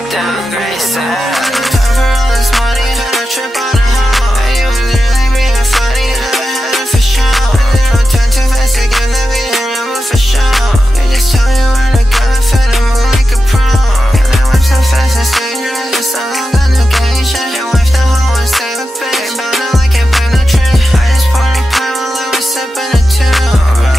let down.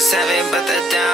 seven, but the down.